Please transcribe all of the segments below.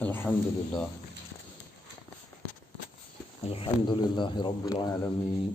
الحمد لله الحمد لله رب العالمين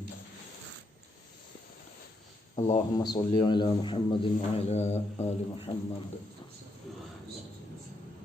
اللهم صل على محمد وعلى آل محمد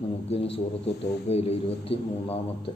നമുക്കിനി സൂറത്ത് തൗബയിലെ ഇരുപത്തി മൂന്നാമത്തെ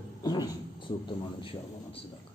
സൂക്തമാണ് ഇൻഷാല്ല മനസ്സിലാക്കുക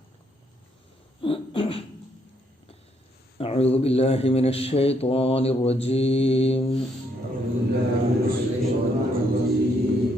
أعوذ بالله من الشيطان الرجيم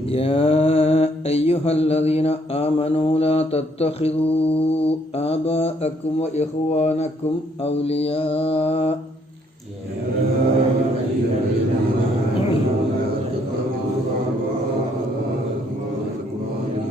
يا أيها الذين آمنوا لا تتخذوا آباءكم وإخوانكم أولياء. يا أيها الذين آمنوا لا تتخذوا آباءكم وإخوانكم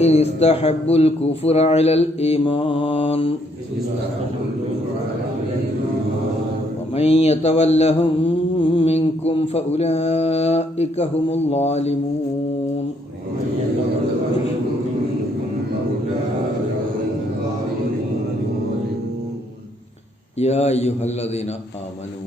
إن استحبوا الكفر على الإيمان استحبوا الكفر على الإيمان. ومن يتولهم منكم فأولئك هم الظالمون യാ യുഹല്ലദീന ആമനു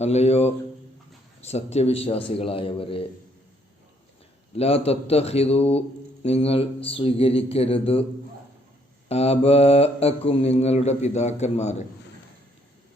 അല്ലയോ സത്യവിശ്വാസികളായവരെ ലാ തത്തഹിദു നിങ്ങൾ സ്വീകരിക്കരുത് ആബാഅക്കും നിങ്ങളുടെ പിതാക്കന്മാരെ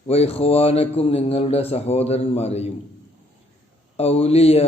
വൈഹ്വാനക്കും നിങ്ങളുടെ സഹോദരന്മാരെയും ഔലിയ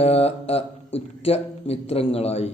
ഉറ്റ മിത്രങ്ങളായി.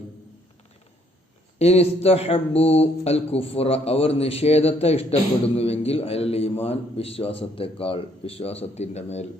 ഇനിസ്തഹബു അൽ കുഫുറ അവർ നിഷേധത്തെ ഇഷ്ടപ്പെടുന്നുവെങ്കിൽ അയൽ ഈമാൻ വിശ്വാസത്തെക്കാൾ വിശ്വാസത്തിന്റെ മേൽ.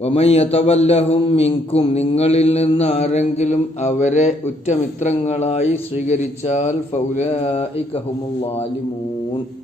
ഒമയ്യതവല്ലഹും മിങ്കും നിങ്ങളിൽ നിന്ന് ആരെങ്കിലും അവരെ ഉറ്റമിത്രങ്ങളായി സ്വീകരിച്ചാൽ ഫൗലായിക്കഹുമുല്ലാലിമൂൻ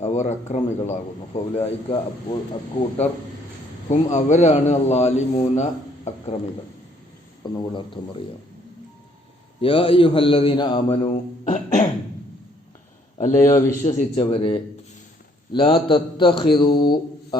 അവർ അക്രമികളാകുന്നു. ഫൗലായിക്ക അപ്പോൾ അക്കൂട്ടർ ഹും അവരാണ് ലാലിമൂന അക്രമികൾ. ഒന്നുകൂടെ അർത്ഥം അറിയാം യാ അയ്യുഹല്ലദീന ആമനു. അല്ലയോ വിശ്വസിച്ചവരെ ലാ തത്തഹിദു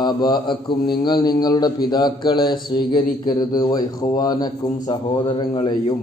ആബാഅക്കും നിങ്ങൾ നിങ്ങളുടെ പിതാക്കളെ സ്വീകരിക്കരുത്. വൈഹ്വാനക്കും സഹോദരങ്ങളെയും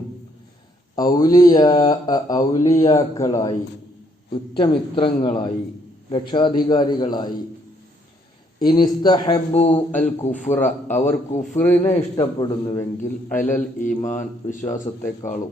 ഔലിയാ ഔലിയാക്കളായി ഉറ്റമിത്രങ്ങളായി രക്ഷാധികാരികളായി ഇനിസ്തഹബു അൽ കുഫ്ര അവർ കുഫറിനെ ഇഷ്ടപ്പെടുന്നുവെങ്കിൽ അലൽ ഈമാൻ വിശ്വാസത്തെക്കാളും.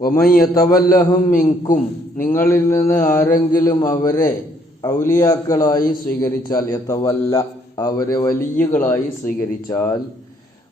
ഒമയ്യതവല്ലഹും മിങ്കും നിങ്ങളിൽ നിന്ന് ആരെങ്കിലും അവരെ ഔലിയാക്കളായി സ്വീകരിച്ചാൽ യതവല്ല അവരെ വലിയകളായി സ്വീകരിച്ചാൽ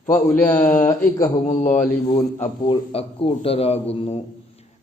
ഫുലാലിബൂൻ അപ്പോൾ അക്കൂട്ടരാകുന്നു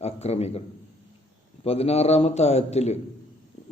അക്രമികൾ. പതിനാറാമത്തെ ആയത്തിൽ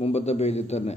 മുമ്പത്തെ പേജിൽ തന്നെ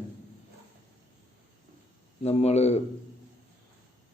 നമ്മൾ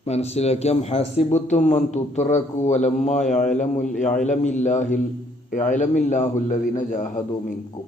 മനസ്സിലാക്കിയാം ഹസിബുത്തും മൻ തുത്തറക്കു അലമ്മ യാലമുൽ യാലമില്ലാഹിൽ യാലമില്ലാഹുല്ലദീന ജാഹദു മിൻകും.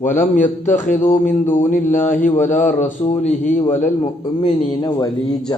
വലം യത്തഖിദു മിൻ ദൂനില്ലാഹി വലാ റസൂലിഹി വലൽ മുഅ്മിനീന വലീജ.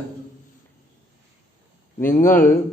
നിങ്ങൾ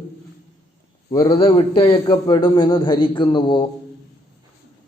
വെറുതെ വിട്ടയക്കപ്പെടുമെന്ന് ധരിക്കുന്നുവോ?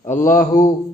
അള്ളാഹു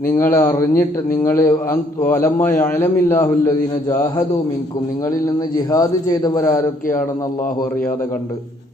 നിങ്ങളെ അറിഞ്ഞിട്ട് നിങ്ങൾ വലമ്മ യാലമില്ലാഹുല്ലദീന ജാഹദു മിൻകും. നിങ്ങളിൽ നിന്ന് ജിഹാദ് ചെയ്തവരാരൊക്കെയാണെന്ന് അള്ളാഹു അറിയാതെ കണ്ട്.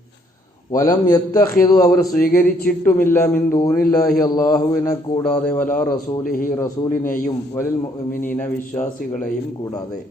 വലം എത്തഹിതു അവർ സ്വീകരിച്ചിട്ടുമില്ല മിൻ ദൂനില്ലാഹി അള്ളാഹുവിനെ കൂടാതെ വലാ റസൂലിഹി റസൂലിനെയും വലിൽ മിനീന വിശ്വാസികളെയും കൂടാതെ.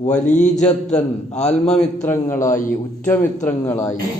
വലീജത്തൻ ആത്മമിത്രങ്ങളായി ഉറ്റമിത്രങ്ങളായി.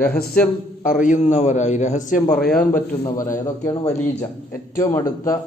രഹസ്യം അറിയുന്നവരായി രഹസ്യം പറയാൻ പറ്റുന്നവരായി. അതൊക്കെയാണ് വലീജ. ഏറ്റവും അടുത്ത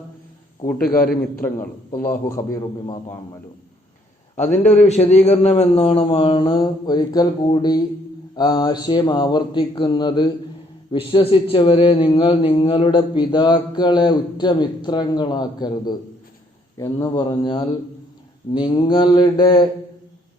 കൂട്ടുകാരി മിത്രങ്ങൾ. അള്ളാഹു ഹബീറുബിമാ താമലു അതിന്റെ ഒരു വിശദീകരണം എന്നോണമാണ് ഒരിക്കൽ കൂടി ആ ആശയം ആവർത്തിക്കുന്നത്. വിശ്വസിച്ചവരെ നിങ്ങൾ നിങ്ങളുടെ പിതാക്കളെ ഉറ്റമിത്രങ്ങളാക്കരുത് എന്ന് പറഞ്ഞാൽ നിങ്ങളുടെ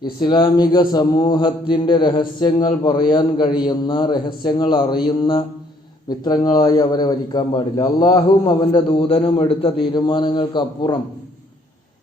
ഇസ്ലാമിക സമൂഹത്തിന്റെ രഹസ്യങ്ങൾ പറയാൻ കഴിയുന്ന രഹസ്യങ്ങൾ അറിയുന്ന മിത്രങ്ങളായി അവരെ വരിക്കാൻ പാടില്ല. അള്ളാഹുവും അവന്റെ ദൂതനും എടുത്ത തീരുമാനങ്ങൾക്കപ്പുറം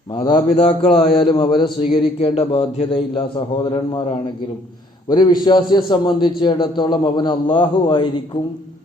മാതാപിതാക്കളായാലും അവരെ സ്വീകരിക്കേണ്ട ബാധ്യതയില്ല. സഹോദരന്മാരാണെങ്കിലും ഒരു വിശ്വാസിയെ സംബന്ധിച്ചിടത്തോളം അവൻ അള്ളാഹു ആയിരിക്കും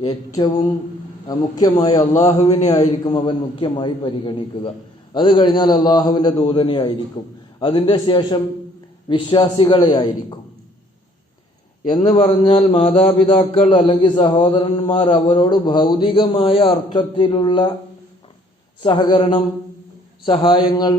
ഏറ്റവും മുഖ്യമായി അള്ളാഹുവിനെ ആയിരിക്കും അവൻ മുഖ്യമായി പരിഗണിക്കുക. അത് കഴിഞ്ഞാൽ അള്ളാഹുവിന്റെ ദൂതനെ ആയിരിക്കും. അതിന്റെ ശേഷം വിശ്വാസികളെ ആയിരിക്കും എന്ന് പറഞ്ഞാൽ മാതാപിതാക്കൾ അല്ലെങ്കിൽ സഹോദരന്മാർ അവരോട് ഭൗതികമായ അർത്ഥത്തിലുള്ള സഹകരണം സഹായങ്ങൾ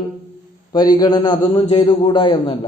പരിഗണന അതൊന്നും ചെയ്തുകൂടാ എന്നല്ല.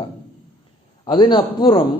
അതിനപ്പുറം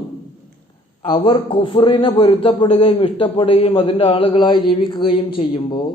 അവർ കുഫറിനെ പൊരുത്തപ്പെടുകയും ഇഷ്ടപ്പെടുകയും അതിന്റെ ആളുകളായി ജീവിക്കുകയും ചെയ്യുമ്പോൾ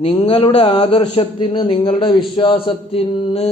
നിങ്ങളുടെ ആദർശത്തിന് നിങ്ങളുടെ വിശ്വാസത്തിന്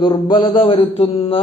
ദുർബലത വരുത്തുന്ന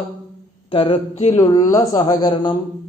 തരത്തിലുള്ള സഹകരണം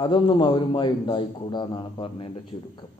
അതൊന്നും അവരുമായി ഉണ്ടായിക്കൂടാ എന്നാണ് പറഞ്ഞതിന്റെ ചുരുക്കം.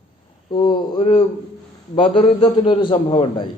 ഒരു ബദറുദ്ധത്തിനൊരു സംഭവം ഉണ്ടായി.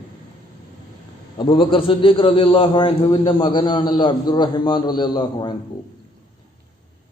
അബൂബക്കർ സിദ്ദീഖ് റലിയല്ലാഹു അൻഹുവിന്റെ മകനാണല്ലോ അബ്ദുറഹിമാൻ റലിയല്ലാഹു അൻഹു.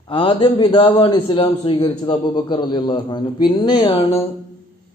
ആദ്യം പിതാവാണ് ഇസ്ലാം സ്വീകരിച്ചത് അബൂബക്കർ റലിയല്ലാഹു അൻഹു. പിന്നെയാണ്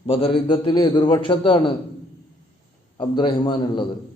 ബദർ യുദ്ധത്തിലെ എതിർപക്ഷത്താണ് അബ്ദുറഹിമാൻ ഉള്ളത്.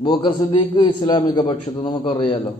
അബൂബക്കർ സിദ്ദീഖ് ഇസ്ലാമിക പക്ഷത്ത് നമുക്കറിയാലോ.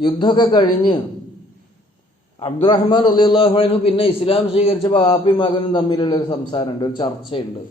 യുദ്ധമൊക്കെ കഴിഞ്ഞ് അബ്ദുറഹ്മാൻ അലി അൻഹു പിന്നെ ഇസ്ലാം സ്വീകരിച്ച ബാപ്പി മകനും തമ്മിലുള്ള ഒരു സംസാരമുണ്ട് ഒരു ചർച്ചയുണ്ട്.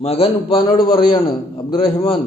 മകൻ ഉപ്പാനോട് പറയാണ് അബ്ദുറഹ്മാൻ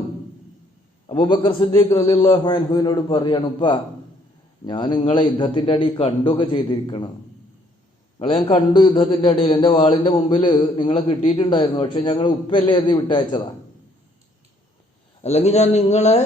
അബൂബക്കർ സിദ്ദീഖ് അലി അൻഹുവിനോട് പറയാണ് ഉപ്പ ഞാൻ നിങ്ങളെ യുദ്ധത്തിന്റെ അടിയിൽ കണ്ടുമൊക്കെ ചെയ്തിരിക്കണം. നിങ്ങളെ ഞാൻ കണ്ടു യുദ്ധത്തിന്റെ അടിയിൽ. എന്റെ വാളിന്റെ മുമ്പിൽ നിങ്ങളെ കിട്ടിയിട്ടുണ്ടായിരുന്നു. പക്ഷെ ഞങ്ങൾ ഉപ്പല്ലേ എഴുതി വിട്ടയച്ചതാ. അല്ലെങ്കിൽ ഞാൻ നിങ്ങളെ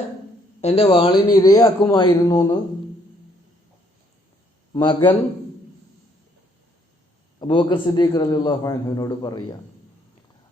എന്റെ വാളിന് ഇരയാക്കുമായിരുന്നു എന്ന് മകൻ അബൂബക്കർ സിദ്ദീഖ് അലി അൻഹുവിനോട് പറയുക.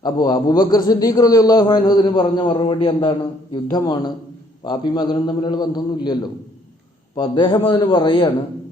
അപ്പോൾ അബൂബക്കർ സിദ്ദീഖ് അലി അൻഹുവിന് പറഞ്ഞ മറുപടി എന്താണ്? യുദ്ധമാണ്. പാപ്പി മകനും തമ്മിലുള്ള ബന്ധമൊന്നും ഇല്ലല്ലോ. അപ്പോൾ അദ്ദേഹം അതിന് പറയാണ്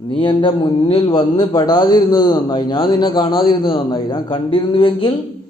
നീ എന്റെ മുന്നിൽ വന്ന് പെടാതിരുന്നത് നന്നായി. ഞാൻ നിന്നെ കാണാതിരുന്നത് നന്നായി. ഞാൻ കണ്ടിരുന്നുവെങ്കിൽ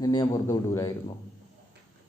നിന്നെ ഞാൻ പുറത്ത് വിടൂലായിരുന്നു.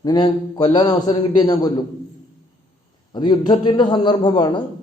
നിന്നെ കൊല്ലാൻ അവസരം കിട്ടിയാൽ ഞാൻ കൊല്ലും. അത് യുദ്ധത്തിന്റെ സന്ദർഭമാണ്.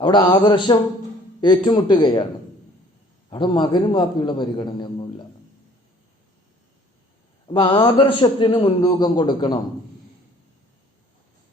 അവിടെ ആദർശം ഏറ്റുമുട്ടുകയാണ്. അവിടെ മകനും വാപ്പിയുള്ള പരിഗണനയൊന്നുമില്ല. അപ്പം ആദർശത്തിന് മുൻതൂക്കം കൊടുക്കണം.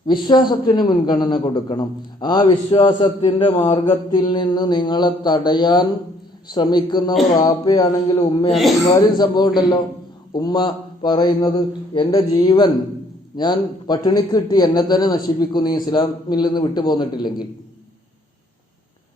വിശ്വാസത്തിന് മുൻഗണന കൊടുക്കണം. ആ വിശ്വാസത്തിന്റെ മാർഗത്തിൽ നിന്ന് നിങ്ങളെ തടയാൻ ശ്രമിക്കുന്ന ആപ്പയാണെങ്കിലും ഉമ്മയാണെങ്കിലും സംഭവമുണ്ടല്ലോ. ഉമ്മ പറയുന്നത് എന്റെ ജീവൻ ഞാൻ പട്ടിണിക്കിട്ട് എന്നെ തന്നെ നശിപ്പിക്കും. നീ ഇസ്ലാമിൽ നിന്ന് വിട്ടുപോന്നിട്ടില്ലെങ്കിൽ.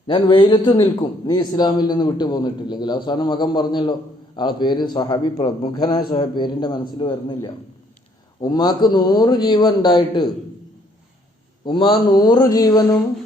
ഞാൻ വെയിലത്ത് നിൽക്കും. നീ ഇസ്ലാമിൽ നിന്ന് വിട്ടുപോന്നിട്ടില്ലെങ്കിൽ. അവസാനം മകം പറഞ്ഞല്ലോ ആ പേര് സഹാബി പ്രമുഖനായ സഹാബി പേരിന്റെ മനസ്സിൽ വരുന്നില്ല. ഉമ്മാക്ക് നൂറ് ജീവൻ ഉണ്ടായിട്ട് ഉമ്മ നൂറ് ജീവനും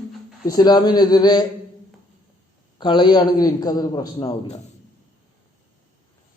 ഇസ്ലാമിനെതിരെ കളയുകയാണെങ്കിൽ എനിക്കതൊരു പ്രശ്നമാവില്ല.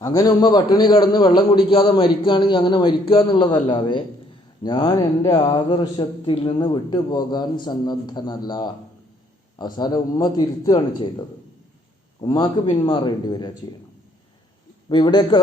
അങ്ങനെ ഉമ്മ പട്ടിണി കിടന്ന് വെള്ളം കുടിക്കാതെ മരിക്കുകയാണെങ്കിൽ അങ്ങനെ മരിക്കുക എന്നുള്ളതല്ലാതെ ഞാൻ എന്റെ ആദർശത്തിൽ നിന്ന് വിട്ടുപോകാൻ സന്നദ്ധനല്ല. അവസാനം ഉമ്മ തിരുത്തുകയാണ് ചെയ്തത്. ഉമ്മാക്ക് പിന്മാറേണ്ടി വരിക ചെയ്യണം. അപ്പോൾ ഇവിടെയൊക്കെ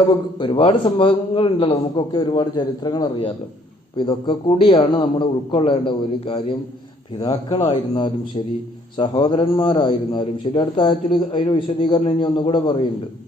ഒരുപാട് സംഭവങ്ങളുണ്ടല്ലോ. നമുക്കൊക്കെ ഒരുപാട് ചരിത്രങ്ങൾ അറിയാമല്ലോ. അപ്പോൾ ഇതൊക്കെ കൂടിയാണ് നമ്മൾ ഉൾക്കൊള്ളേണ്ട ഒരു കാര്യം. പിതാക്കളായിരുന്നാലും ശരി സഹോദരന്മാരായിരുന്നാലും ശരി. അടുത്ത ആയത്തിൽ അതിന് വിശദീകരണം ഇനി ഒന്നുകൂടെ പറയുന്നുണ്ട്.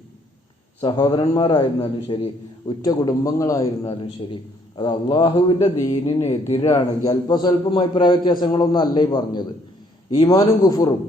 സഹോദരന്മാരായിരുന്നാലും ശരി ഉറ്റ കുടുംബങ്ങളായിരുന്നാലും ശരി അത് അള്ളാഹുവിന്റെ ദീനിന് എതിരാണ് അല്പസ്വല്പം അഭിപ്രായ വ്യത്യാസങ്ങളൊന്നും അല്ലേ പറഞ്ഞത്? ഈമാനും കുഫറും.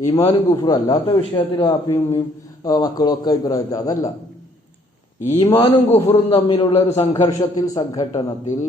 ഈമാനും കുഫറും അല്ലാത്ത വിഷയത്തിൽ ആപ്പിയും മക്കളൊക്കെ ആ, മക്കളും ഒക്കെ അഭിപ്രായ വ്യത്യാസം അതല്ല. ഈമാനും കുഫറും തമ്മിലുള്ള ഒരു സംഘർഷത്തിൽ സംഘട്ടനത്തിൽ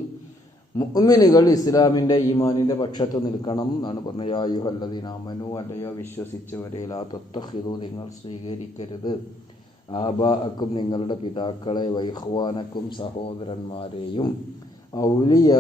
മുഅ്മിനുകൾ ഇസ്ലാമിന്റെ ഈമാനിന്റെ പക്ഷത്ത് നിൽക്കണം എന്നാണ് പറഞ്ഞത്. യായുഹല്ലദീനാമനു അല്ലയോ വിശ്വസിച്ചവരെ ലാ തത്തഹിദു നിങ്ങൾ സ്വീകരിക്കരുത്. ആബാഅക്കും നിങ്ങളുടെ പിതാക്കളെ വൈഹ്വാനക്കും സഹോദരന്മാരെയും ഔലിയ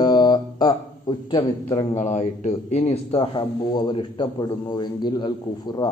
ഉറ്റമിത്രങ്ങളായിട്ട്. ഇനി ഇസ്തഹബു അവർ ഇഷ്ടപ്പെടുന്നുവെങ്കിൽ അൽ കുഫുറ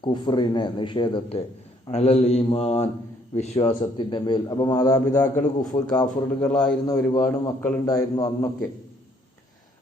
കുഫ്രിനെ നിഷേധത്തെ. അലൽ ഈമാൻ വിശ്വാസത്തിന്റെ മേൽ. അപ്പോൾ മാതാപിതാക്കൾ കുഫു കാഫറുകളായിരുന്ന ഒരുപാട് മക്കളുണ്ടായിരുന്നു അന്നൊക്കെ.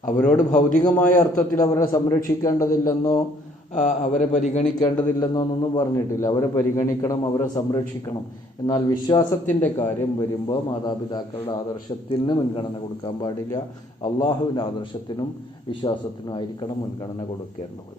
അവരോട് ഭൗതികമായ അർത്ഥത്തിൽ അവരെ സംരക്ഷിക്കേണ്ടതില്ലെന്നോ അവരെ പരിഗണിക്കേണ്ടതില്ലെന്നൊന്നും പറഞ്ഞിട്ടില്ല. അവരെ പരിഗണിക്കണം അവരെ സംരക്ഷിക്കണം. എന്നാൽ വിശ്വാസത്തിന്റെ കാര്യം വരുമ്പോൾ മാതാപിതാക്കളുടെ ആദർശത്തിന് മുൻഗണന കൊടുക്കാൻ പാടില്ല. അള്ളാഹുവിന്റെ ആദർശത്തിനും വിശ്വാസത്തിനും ആയിരിക്കണം മുൻഗണന കൊടുക്കേണ്ടത്.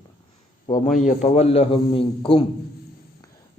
ഒമയ്യത്തവല്ലഹും മിങ്കും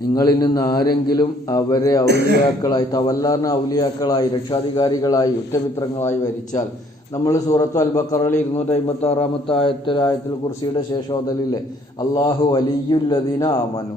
നിങ്ങളിൽ നിന്ന് ആരെങ്കിലും അവരെ ഔലിയാക്കളായി തവല്ലാറിന് ഔലിയാക്കളായി രക്ഷാധികാരികളായി ഉറ്റമിത്രങ്ങളായി വരിച്ചാൽ നമ്മൾ സൂറത്ത് അൽ ബക്കറയിൽ ഇരുന്നൂറ്റി അമ്പത്തി ആറാമത്തെ ആയത്തിൽ ആയത്തിൽ കുർസിയുടെ ശേഷോദലിലെ അള്ളാഹു അലിയുല്ലദീന ആമനു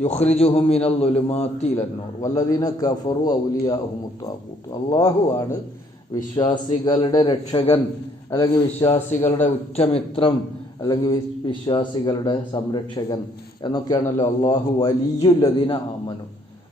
യുഖ്രിജുഹും മിനൽ വല്ലദീന കഫറു ഔലിയാഹുമുത്താഹൂത്ത് അള്ളാഹു ആണ് വിശ്വാസികളുടെ രക്ഷകൻ അല്ലെങ്കിൽ വിശ്വാസികളുടെ ഉച്ചമിത്രം അല്ലെങ്കിൽ വിശ്വാസികളുടെ സംരക്ഷകൻ എന്നൊക്കെയാണല്ലോ അള്ളാഹു വലിയുല്ലദീന ആമനു.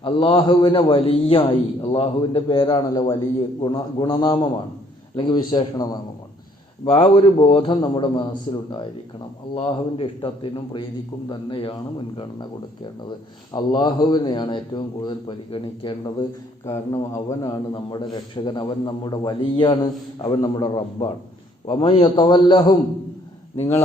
അള്ളാഹുവിനെ വലിയായി. അള്ളാഹുവിന്റെ പേരാണല്ലോ വലിയ ഗുണ ഗുണനാമമാണ്. അല്ലെങ്കിൽ വിശേഷണനാമമാണ് അപ്പോൾ ആ ഒരു ബോധം നമ്മുടെ മനസ്സിലുണ്ടായിരിക്കണം. അള്ളാഹുവിന്റെ ഇഷ്ടത്തിനും പ്രീതിക്കും തന്നെയാണ് മുൻഗണന കൊടുക്കേണ്ടത്. അള്ളാഹുവിനെയാണ് ഏറ്റവും കൂടുതൽ പരിഗണിക്കേണ്ടത്. കാരണം അവനാണ് നമ്മുടെ രക്ഷകൻ അവൻ നമ്മുടെ വലിയാണ് അവൻ നമ്മുടെ റബ്ബാണ്. വമയത്തവല്ലഹും നിങ്ങൾ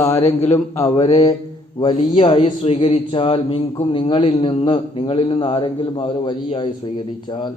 ആരെങ്കിലും അവരെ വലിയായി സ്വീകരിച്ചാൽ മിങ്കും നിങ്ങളിൽ നിന്ന് നിങ്ങളിൽ നിന്ന് ആരെങ്കിലും അവരെ വലിയായി സ്വീകരിച്ചാൽ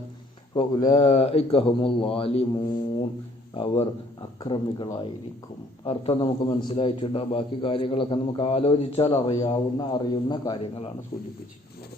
ഉലായിക്കഹുമുല്ലാലിമൂൻ അവർ അക്രമികളായിരിക്കും. അർത്ഥം നമുക്ക് മനസ്സിലായിട്ടുണ്ട്. ബാക്കി കാര്യങ്ങളൊക്കെ നമുക്ക് ആലോചിച്ചാൽ അറിയാവുന്ന അറിയുന്ന കാര്യങ്ങളാണ് സൂചിപ്പിച്ചിട്ടുള്ളത്.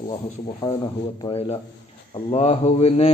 അള്ളാഹു സുബാനഹുവല അള്ളാഹുവിനെ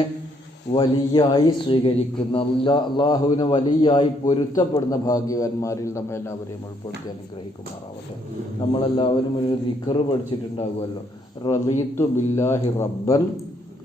വലിയായി സ്വീകരിക്കുന്ന അല്ലാ അള്ളാഹുവിനെ വലിയായി പൊരുത്തപ്പെടുന്ന ഭാഗ്യവാന്മാരിൽ നമ്മൾ എല്ലാവരെയും ഉൾപ്പെടുത്തി അനുഗ്രഹിക്കുമാറാവട്ടെ. നമ്മളെല്ലാവരും ഒരു ദിക്കറ് പഠിച്ചിട്ടുണ്ടാകുമല്ലോ. റബീത്തു ബില്ലാഹി റബ്ബൻ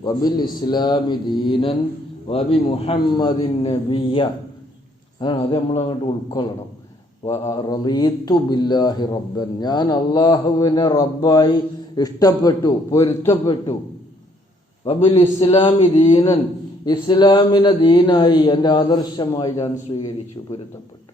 വബിൽ ഇസ്ലാമി ദീനൻ വബി മുഹമ്മദിൻ നബിയ. അതാണ് അത് നമ്മൾ അങ്ങോട്ട് ഉൾക്കൊള്ളണം റബീത്തു ബില്ലാഹി റബ്ബൻ. ഞാൻ അള്ളാഹുവിനെ റബ്ബായി ഇഷ്ടപ്പെട്ടു പൊരുത്തപ്പെട്ടു. വബിൽ ഇസ്ലാമി ദീനൻ. ഇസ്ലാമിനെ ദീനായി എന്റെ ആദർശമായി ഞാൻ സ്വീകരിച്ചു പൊരുത്തപ്പെട്ടു.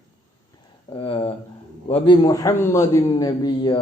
വബി മുഹമ്മദിൻ നബിയ.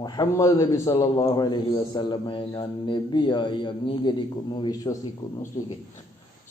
മുഹമ്മദ് നബി സല്ലാഹു അലഹി വസല്ലമയെ ഞാൻ നബിയായി അംഗീകരിക്കുന്നു വിശ്വസിക്കുന്നു സ്വീകരി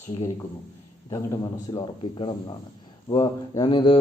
സ്വീകരിക്കുന്നു. ഇതങ്ങോട്ട് മനസ്സിൽ ഉറപ്പിക്കണം എന്നാണ് അപ്പോൾ ഞാനിത്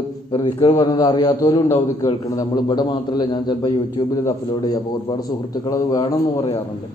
ദിക്കർ പറഞ്ഞത് അറിയാത്തവരും ഉണ്ടാവും ഇത് കേൾക്കുന്നത് നമ്മൾ ഇവിടെ മാത്രമല്ല ഞാൻ ചിലപ്പോൾ യൂട്യൂബിൽ ഇത് അപ്ലോഡ് ചെയ്യാം. അപ്പോൾ ഒരുപാട് സുഹൃത്തുക്കൾ അത് വേണമെന്ന് പറയാറുണ്ട്.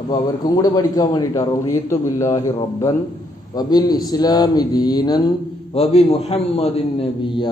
അപ്പോൾ അവർക്കും കൂടി പഠിക്കാൻ വേണ്ടിയിട്ട് റളീത്തു ബില്ലാഹി റബ്ബൻ വബിൽ ഇസ്ലാമി ദീനൻ വബി മുഹമ്മദിൻ നബിയ.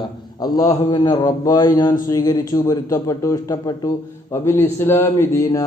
അള്ളാഹുവിനെ റബ്ബായി ഞാൻ സ്വീകരിച്ചു പൊരുത്തപ്പെട്ടു ഇഷ്ടപ്പെട്ടു. വബിൽ ഇസ്ലാമി ദീന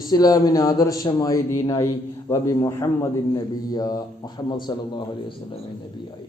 ഇസ്ലാമിന് ആദർശമായി ദീനായി. വബി മുഹമ്മദിൻ നബിയ മുഹമ്മദ് സല്ലല്ലാഹു അലൈഹി വസല്ലമ നബിയായി.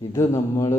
ഇത് നമ്മൾ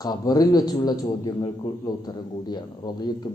ഖബറിൽ വെച്ചുള്ള ചോദ്യങ്ങൾക്കുള്ള ഉത്തരം കൂടിയാണ്. റബിയത്ത്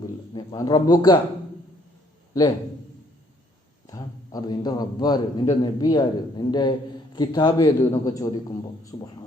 റബ്ബുക്ക അല്ലേ? അത് നിന്റെ റബ്ബാര് നിന്റെ നബിയാര് നിന്റെ കിതാബ് ഏത് എന്നൊക്കെ ചോദിക്കുമ്പോൾ സുബഹാനല്ലാ.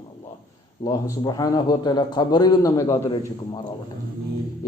അള്ളാഹു സുബഹാനഹോത്തല ഖബറിലും നമ്മെ കാത്തു രക്ഷിക്കുമാറാവട്ടെ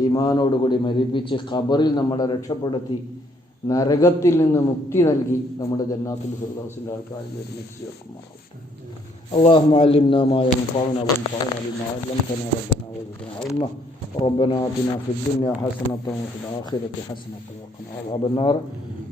ഈമാനോടുകൂടി മരിപ്പിച്ച് ഖബറിൽ നമ്മളെ രക്ഷപ്പെടുത്തി നരകത്തിൽ നിന്ന് മുക്തി നൽകി നമ്മുടെ ജന്നാത്തുൽ ഫിർദൗസിൻ്റെ ആൾക്കാരിൽ ഒരുമിച്ച് ചേർക്കുമാറാവട്ടെ اللهم علمنا ما ينفعنا وانفعنا بما علمتنا ربنا وزدنا علما ربنا اتنا في الدنيا حسنة وفي الآخرة حسنة وقنا عذاب النار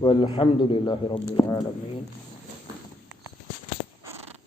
والحمد لله رب العالمين